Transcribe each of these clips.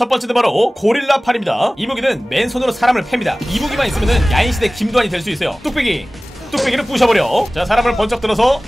첫 번째는 바로 고릴라 팔입니다. 이 무기는 맨손으로 사람을 팹니다. 이 무기만 있으면은 야인시대 김두한이 될 수 있어요. 뚝배기, 뚝배기를 부셔버려. 자 사람을 번쩍 들어서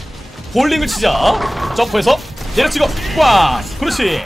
볼링을 치자. 점프해서 내려치고 꽉. 그렇지.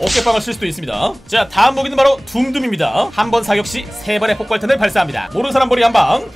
어깨빵을 칠 수도 있습니다. 자 다음 무기는 바로 둠둠입니다. 한 번 사격 시 세 발의 폭발탄을 발사합니다. 모르는 사람 머리 한 방.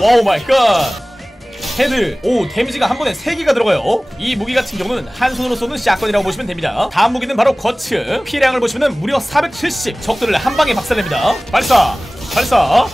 Wow my god. 헤드 오 데미지가 한 번에 3개가 들어가요. 이 무기 같은 경우는 한 손으로 쏘는 shotgun이라고 보시면 됩니다. 다음 무기는 바로 거츠. 피해량을 보시면 무려 470 적들을 한 방에 박살냅니다. 발사 발사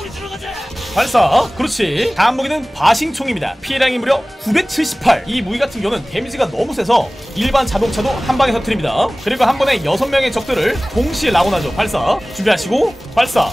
발사. 그렇지. 다음 무기는 바싱총입니다. 피해량이 무려 978 이 무기 같은 경우는 데미지가 너무 세서 일반 자동차도 한 방에 터트립니다. 그리고 한 번에 6명의 적들을 동시에 lock-on하죠. 발사. 준비하시고 발사.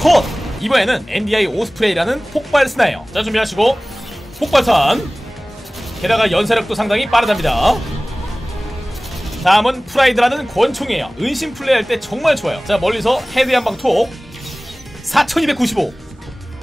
컷! 이번에는 NDI 오스프레이라는 폭발 스나예요 자 준비하시고 폭발탄. 게다가 연사력도 상당히 빠르답니다. 다음은 프라이드라는 권총이에요. 은신 플레이할 때 정말 좋아요. 자 멀리서 헤드 한방 톡. 4295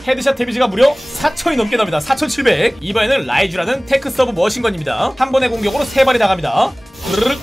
headshot 데미지가 무려 4000이 넘게 납니다. 4700 이번에는 라이즈라는 tech submachine gun입니다. 한 번의 공격으로 세 발이 나갑니다. 드르륵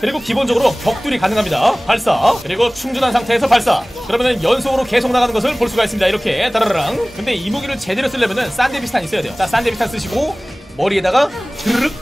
그리고 기본적으로 벽뚫이 가능합니다. 발사. 그리고 충전한 상태에서 발사. 그러면은 연속으로 계속 나가는 것을 볼 수가 있습니다. 이렇게. 따라랑. 근데 이 무기를 제대로 쓰려면은 산데비스탄 있어야 돼요. 자 산데비스탄 쓰시고 머리에다가 드르륵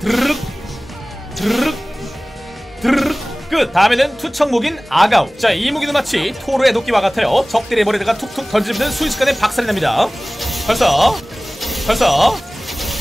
드르륵 드르륵 드르륵. 끝. 다음에는 투척 무기인 아가우 자 이 무기는 마치 토르의 도끼와 같아요. 적들의 머리에다가 툭툭 던지면 순식간에 박살이 납니다. 발사. 발사.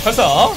발사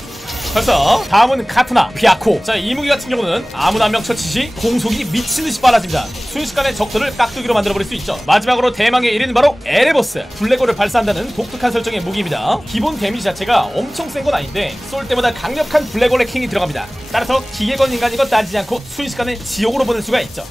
발사 다음은 카타나 뱌코. 자 이 무기 같은 경우는 아무나 한 명 처치시 공속이 미친듯이 빨라집니다. 순식간에 적들을 깍두기로 만들어버릴 수 있죠. 마지막으로 대망의 1위는 바로 에레버스. 블랙홀을 발사한다는 독특한 설정의 무기입니다. 기본 데미지 자체가 엄청 센 건 아닌데 쏠 때마다 강력한 블랙홀 해킹이 들어갑니다. 따라서 기계건 인간이건 따지지 않고 순식간에 지옥으로 보낼 수가 있죠